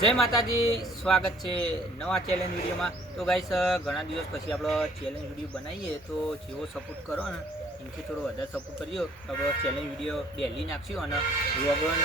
જય માતાજી સ્વાગત છે નવા ચેલેન્જ વિડીયોમાં. તો ગાઈસ ઘણા દિવસ પછી આપણો ચેલેન્જ વીડિયો બનાવીએ તો જેવો સપોર્ટ કરો ને એનાથી થોડો વધારે સપોર્ટ કરજો આપણો ચેલેન્જ વીડિયો ડેલી નાખશું અને વ્લોગન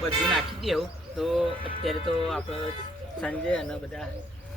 બધું નાખી દેવું તો અત્યારે તો આપણે સંજય અને બધા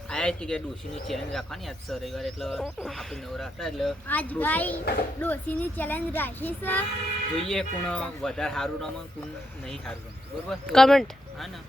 આયા છે કે ડોસીની ચેલેન્જ રાખવાની. આજ સર રવિવાર એટલે આપણે નવરા હતા એટલે આજ ભાઈ ડોસીની ચેલેન્જ રાખી સર જોઈએ કોણ વધારે સારું રમે કોણ નહીં સારું રમે. બરોબર? કમેન્ટ હા ને.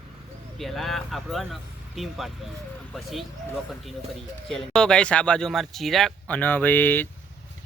પહેલા આપણો ને ટીમ પાર્ટી પછી લો કન્ટિન્યુ કરીએ. ચેલેન્જ તો ગાઈસ આ બાજુ અમારે ચિરાગ અને ભાઈ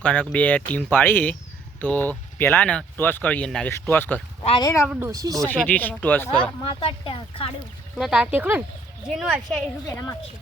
કનક બે ટીમ પાડી તો પેલા ને ટોસ કરીએ નાગેશ ટોસ કર. અરે આપણે ડોસી ડોશીથી જ ટોસ કરો. માતા ખાડું. ને તાર ટેકડો ને? જેનું આવશે એનું પહેલા માખશે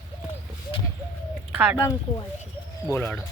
ખાડ. બંકો આવશે. બોલાડો.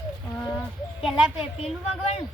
પહેલા પે- પેલું માગવાનું?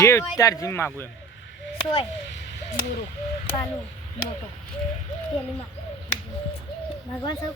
જે તાર જીમ માગું એમ. સોય મોરો કાલુ. મોટો. ભગવાન સર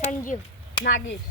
સંજીવ. નાગેશ.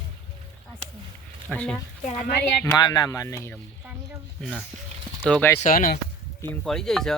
મારી ના માર નહીં રમવું ના. તો ગાય છે ને ટીમ પડી જઈ છે.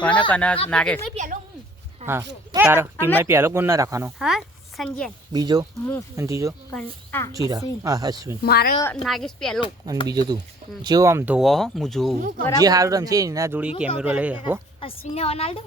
કનક અને નાગેશ. હા. તારો ટીમમાં પહેલો કોણ ના રાખવાનો? હા સંજય બીજો? અને ત્રીજો? આ અશ્વિન. મારો નાગેશ પહેલો અને બીજો તું. જેવો આમ ધોવા હો હું જોઉં. જે સારું રમશે એના જોડી કેમેરો લઈ રાખો. અશ્વિન રોનાલ્ડો?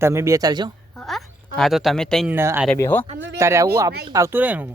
તમે બે ચાલજો. હા? હા તો તમે ત્રણ આરે બે હો. તારે આવું આવતું રહે હું?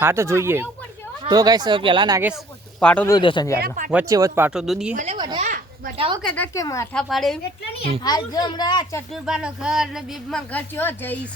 હા. તો જોઈએ. તો ગાઈસ પેલા નાગેશ પાટો દૂધ દેશો સંજય આપણે વચ્ચે વચ્ચે પાટો દૂધ દઈએ. ભલે બધા કે માથા પાડે હાલ જો હમણાં ઘર ને બીબમાં ઘર થયો જઈ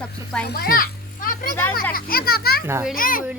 એ કાકા ના.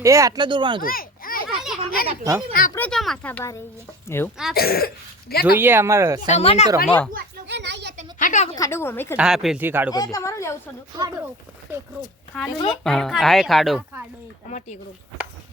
એ આટલા દૂરવાનું તું. હા આપણે જો માથા ભારે એવું? જોઈએ અમારે સંજય તો રમો હા લેવું છે ખાડો. કરજો હા એ ખાડો. ખાડો એક. અમાર ટેકરો.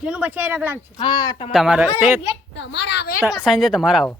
જેનું બચાઈ રગલામ છે. હા તમારે તે તમારા આવે તમારા આવો.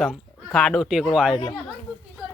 તમ ખાડો ટેકરો આવે એટલે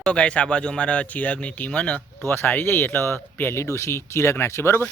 તો ગાઈસ આ બાજુ અમારા ચિરાગની ટીમ ને તો સારી જઈએ એટલે પહેલી ડોસી ચિરાગ નાખશે બરોબર?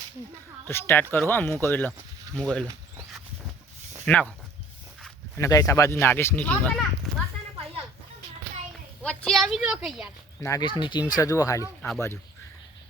તો સ્ટાર્ટ કરો હા હું કહું એટલે હું કહું એટલે. નાખો. અને ગાઈસ આ બાજુ નાગેશની ટીમ વચ્ચે આવી જો કે યાર? નાગેશની ટીમ સજવો ખાલી આ બાજુ.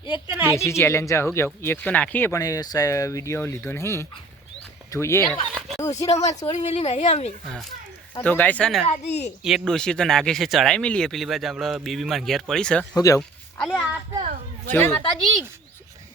દેશી ચેલેન્જ હું કેવું એક તો નાખીએ પણ એ વીડિયો લીધો નહીં. જોઈએ. તો ગાય છે ને એક ડોશી તો નાગેશે ચડાવી મેલીએ પેલી બાજુ આપણે બેબીમાં ઘેર પડી છે. શું કેવું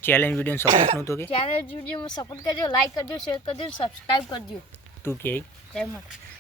ચેલેન્જ વીડિયો સપોર્ટ નહોતો કે? ચેલેન્જ વિડીયોમાં સપોર્ટ કરજો લાઈક કરજો શેર કરજો સબસ્ક્રાઈબ કરજો. તું કે.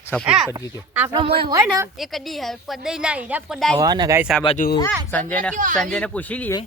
સપોર્ટ કરજો કે. આપણો મોય હોય ને એ કદી પદઈ ના હીરા પડાય હવે ને ગાઈસ આ બાજુ હા, સંજયને સંજયને પૂછી લઈએ.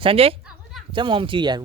સંજય ચમ ઓમ થયું યાર?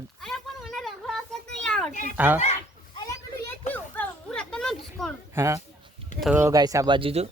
હા. હું હા. તો ગાઈસ આ બાજુ જો.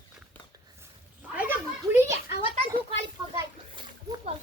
હું કોણ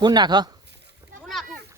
હું નાખું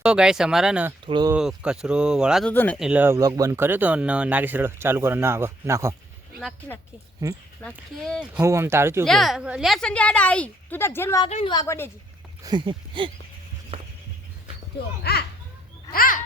તો ગાઈસ અમારા ને થોડો કચરો વળાતો હતો ને એટલે વ્લોગ બંધ કર્યો તો નાગેશ રેડો ચાલુ કરો ના નાખો. નાખી નાખી? હું આમ તારું ચેવું લે સંધ્યા આડા આવી તું તાર જેન વાગણી ને વાગવા દેજે.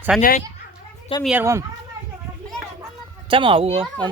સંજય ચમ યાર ઓમ. ચમ આવું? ઓમ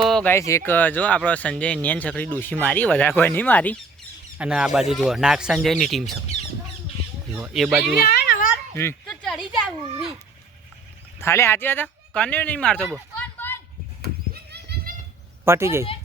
તો ગાઈસ એક જો આપણો સંજય નેન છકડી ડોશી મારી વધારે કોઈ નહીં મારી. અને આ બાજુ જુઓ નાગ સંજયની ટીમ છે. એ બાજુ થાલે હાચી હતા કન્યો નહીં મારતો બો પટી જાય.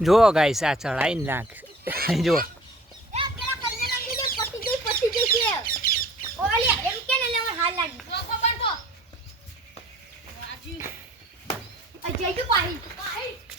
જુઓ ગાઈસ આ ચડાઈ નાખ. જુઓ હાલ લાગી લોકો બંધો અજય તો પાહી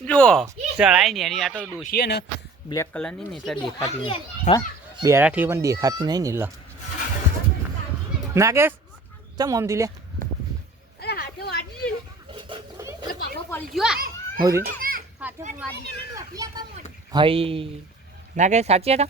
જુઓ ચડાઈ ને એની આ તો દોષીએ ને બ્લેક કલરની ને એટલે દેખાતી નહીં. હા? બેરાથી પણ દેખાતી નહીં ને એટલે નાગેશ ચમ ઓમથી લે? આ. હઈ. નાગેશ સાચી હતા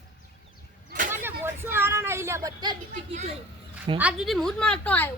લે. આજ સુધી હું મારતો આવ્યો.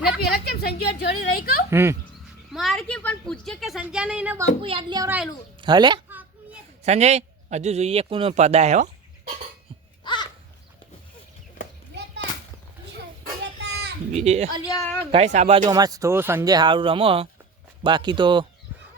ને પેલા કેમ સંજય જોડી રહી કહું? હમ. માર કે પણ પૂછજે કે સંજય ને બાપુ યાદ લેવરાયેલું. હલે? સંજય હજુ જોઈએ કોનો પદા હે. હો બે આ બાજુ અમારે થોડું સંજય સારું રમો. બાકી તો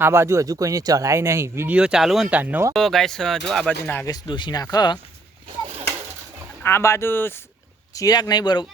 આ બાજુ હજુ કોઈને ચઢાય નહીં. વીડિયો ચાલુ હોય ને તારનો તો ગાઈસ જો આ બાજુ નાગેશ દોશી નાખ આ બાજુ ચિરાગ નહીં બરોબર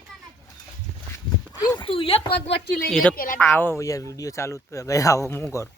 તું તું એ પગ વચ્ચે લઈ એ તો આવો યાર વીડિયો ચાલુ ગયા આવો હું કરું?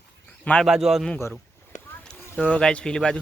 મારી બાજુ આવો હું કરું? તો ગાઈસ પેલી બાજુ.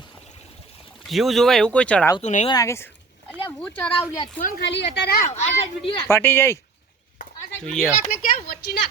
જેવું જોવાય એવું કોઈ ચડાવતું નહીં હોય નાગેશ? અલ્યા હું ચરાવ લ્યા. છોન ખાલી અત્યારે આવ. આ સાઈડ વિડિયો ફટી જાય. જોઈએ. આપણે કેમ? વચ્ચે ના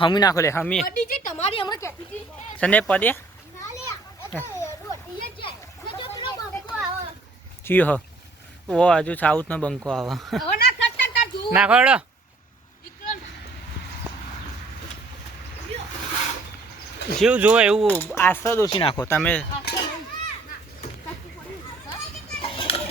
હમી નાખો લે હમી પડી તમારી હમણાં હતી. ના લે રોટી જ જાય. ને જો પેલો બંકો આવે. ચી હો ઓ હજુ સાઉથનો બંકો આવે હવે ના કરતા તાર જોવું નાખો જેવું જોવે એવું આસ્તા દોશી નાખો તમે.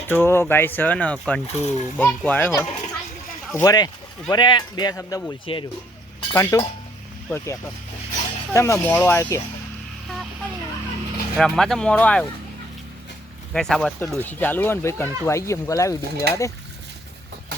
તો ગાય છે ને કંટુ બંકો આવ્યો હો. ઊભો રે ઊભો રે, બે શબ્દ બોલશે જો કંટુ કોઈ કે તમે મોડો આવ્યો કે? રમવા તો મોડો આવ્યો. ગાય સાબત તો દોષી ચાલુ હોય ને ભાઈ, કંટુ આવી ગયો, એમ ગલાવી દઉં, લેવા દે.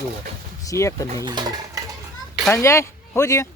જુઓ. શેક નહીં સંજય શું થયું?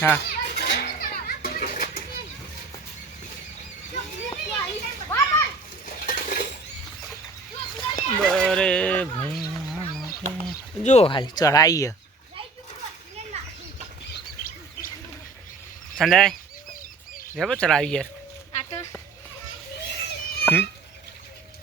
હા. બરે ભાઈ જો હાલ ચડાઈએ સંડાય જબર ચડાવી યાર આ તો. હમ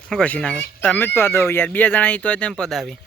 શું કશી નાખે તમે જ પદ હો યાર. બે જણા તો તોય તેમ પદ આવી.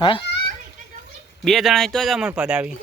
હા? બે જણા તો તમને પદ આવી.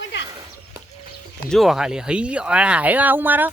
જુઓ ખાલી હઈ આવ્યો આવું મારો?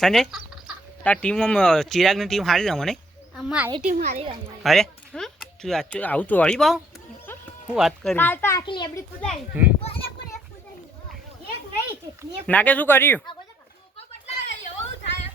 સંજય તાર ટીમમાં ચિરાગની ટીમ હારી રમે નહીં ટીમ હારી રમવાની અરે? તું આવું તું હળી પાવ. શું વાત કરી. નાકે શું કર્યું આ બધા લોકો બદલાય એવું થાય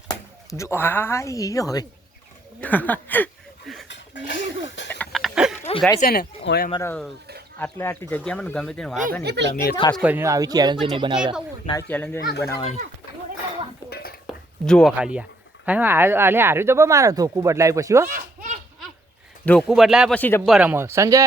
જો હા એ હોય ગાય છે ને હવે અમારા આટલે આટલી જગ્યા મને ગમે તેને વાગે ને એટલે અમે ખાસ કરીને આવી ચેલેન્જ નહીં બનાવ્યા ના આવી ચેલેન્જ નહીં બનાવવાની જુઓ ખાલી આ આલે હાર્યું જબર મારે ધોકું બદલાય પછી હો ધોકું બદલાયા પછી જબ્બર રમો સંજય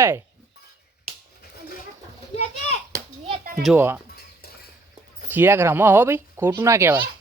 જુઓ ચિરાગ રમો હો ભાઈ ખોટું ના કહેવાય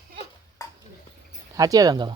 સાચી વાત તમે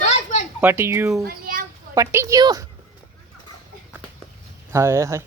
બસ બસ પટી ગયું પટી ગયું હા હા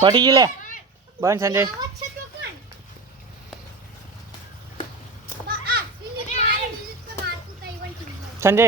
પટી ગયું લે. બંધ સંજય. સંજય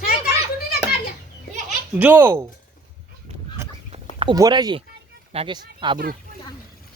સાહેબ તારે ચૂંટી લે કાઢ્યા જો. ઊભો રહેજે નાગેશ, આબરું.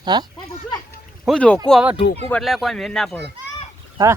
હા? હું ધોકું હવે, ધોકું બદલાય કોઈ મેન ના પડે. હા?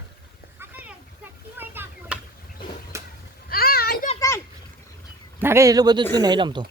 નાગેશ, એટલું બધું તું નહીં રમતો.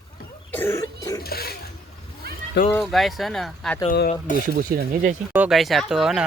તો ગાય છે ને, આ તો ડોસી બોસી રમી જાય છે. તો ગાય આ તો ને,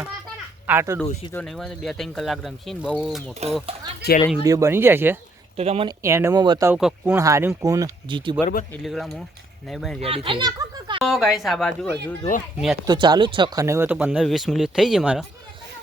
આ તો ડોસી તો નહીં હોય, બે ત્રણ કલાક રમશે ને, બહુ મોટો ચેલેન્જ વીડિયો બની જશે તો તમને એન્ડમાં બતાવું કે કોણ હાર્યું કોણ જીત્યું, બરાબર? એટલે પેલા હું નહીં બને રેડી થઈ ગયું. તો ગાઈસ આ બાજુ હજુ જો મેચ તો ચાલુ જ છે. ખને હોય તો પંદર વીસ મિનિટ થઈ જાય મારો.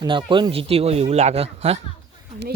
અને કોઈ જીતી હોય એવું લાગે, હા?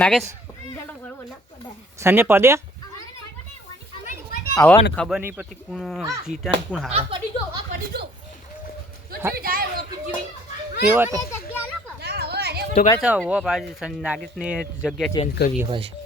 નાગેશ? સંજય પદે? આવા ને, ખબર નહીં પછી કોણ જીતે ને કોણ હારે. તો? ના છે વો પાછી નાગેશની જગ્યા ચેન્જ કરીએ પાછી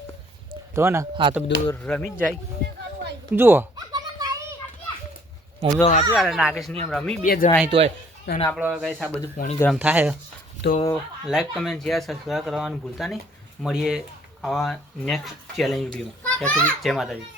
તો ને, આ તો બધું રમી જ જાય. જુઓ. હું તો વાંચું યાર નાગેશની એમ રમી, બે જણા તો હોય. અને આપણો ગાઈસ આ બધું પોણી ગરમ થાય તો લાઈક કમેન્ટ શેર સબસ્ક્રાઈબ કરવાનું ભૂલતા નહીં. મળીએ આવા નેક્સ્ટ ચેલેન્જ વિડીયોમાં ત્યાં સુધી જય માતાજી.